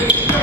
Yeah.